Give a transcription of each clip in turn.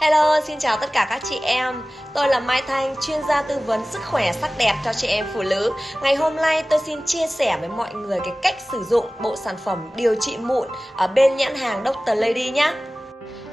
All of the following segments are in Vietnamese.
Hello, xin chào tất cả các chị em. Tôi là Mai Thanh, chuyên gia tư vấn sức khỏe sắc đẹp cho chị em phụ nữ. Ngày hôm nay tôi xin chia sẻ với mọi người cái cách sử dụng bộ sản phẩm điều trị mụn ở bên nhãn hàng Dr. Lady nhé.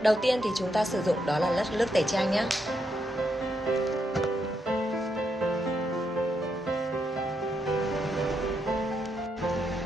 Đầu tiên thì chúng ta sử dụng đó là lớp nước tẩy trang nhé.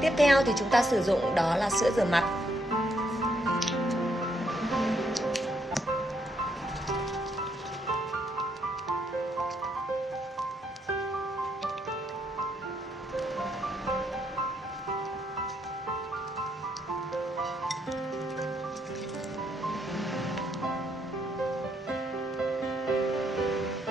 Tiếp theo thì chúng ta sử dụng đó là sữa rửa mặt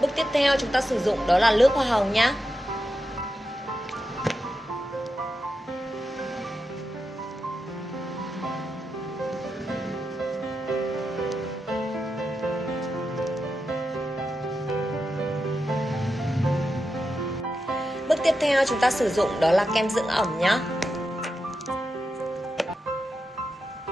Bước tiếp theo chúng ta sử dụng đó là nước hoa hồng nhé. Bước tiếp theo chúng ta sử dụng đó là kem dưỡng ẩm nhé.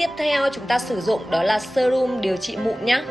Tiếp theo chúng ta sử dụng đó là serum điều trị mụn nhé.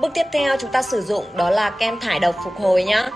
Bước tiếp theo chúng ta sử dụng đó là kem thải độc phục hồi nhé.